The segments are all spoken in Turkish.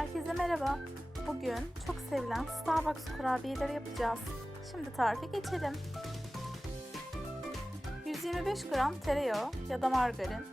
Herkese merhaba. Bugün çok sevilen Starbucks kurabiyeleri yapacağız. Şimdi tarife geçelim. 125 gram tereyağı ya da margarin,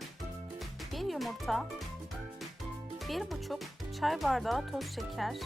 1 yumurta, 1,5 çay bardağı toz şeker,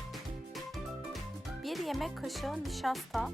1 yemek kaşığı nişasta,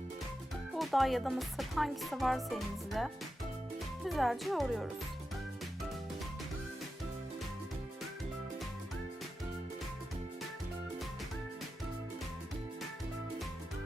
buğday ya da mısır hangisi varsa elinizde güzelce yoğuruyoruz.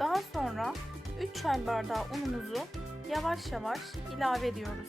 Daha sonra 3 çay bardağı unumuzu yavaş yavaş ilave ediyoruz.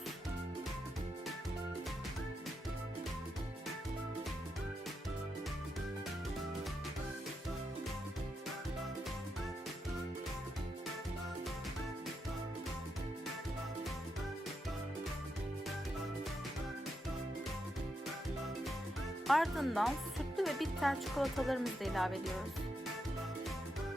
Ardından sütlü ve bitter çikolatalarımızı da ilave ediyoruz.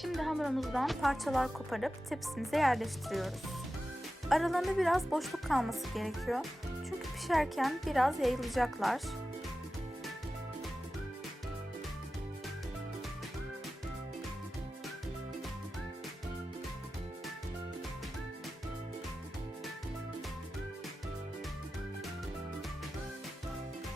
Şimdi hamurumuzdan parçalar koparıp tepsimize yerleştiriyoruz. Aralarında biraz boşluk kalması gerekiyor. Çünkü pişerken biraz yayılacaklar.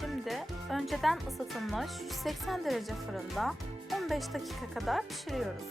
Şimdi önceden ısıtılmış 180 derece fırında 15 dakika kadar pişiriyoruz.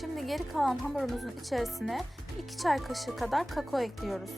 Şimdi geri kalan hamurumuzun içerisine 2 çay kaşığı kadar kakao ekliyoruz.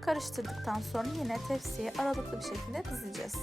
Karıştırdıktan sonra yine tepsiye aralıklı bir şekilde dizeceğiz.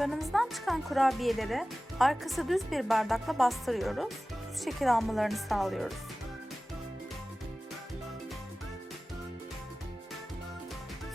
Fırınımızdan çıkan kurabiyeleri arkası düz bir bardakla bastırıyoruz. Düz şekil almalarını sağlıyoruz.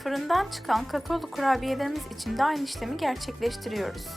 Fırından çıkan kakaolu kurabiyelerimiz için de aynı işlemi gerçekleştiriyoruz.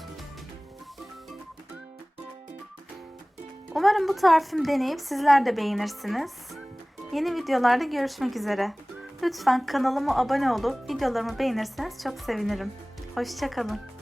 Umarım bu tarifimi deneyip sizler de beğenirsiniz. Yeni videolarda görüşmek üzere. Lütfen kanalıma abone olup videolarımı beğenirseniz çok sevinirim. Hoşçakalın.